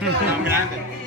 Son grandes.